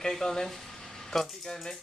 okay, go on then. Go on, keep going, Lee. You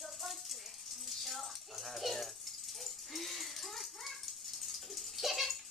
got one direction shot. I have, yeah.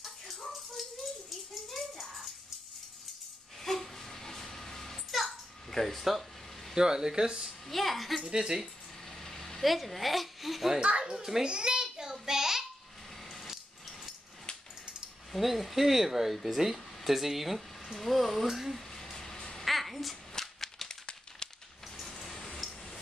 I can't believe you can do that. Stop. Okay, stop. You alright, Lucas? Yeah. You dizzy? Good of it. Hey, I'm to me. little bit. I didn't hear you very busy. Dizzy even. Whoa. And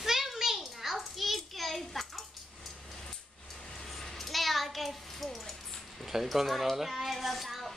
film me now. You go back. Now I go forward. Okay, go on then, I go Isla. about.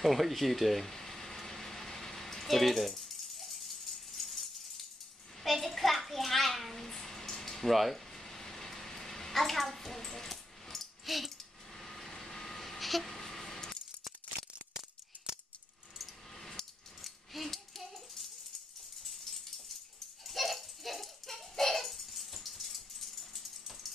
Come on, what are you doing? What are you doing? With the clappy hands. Right.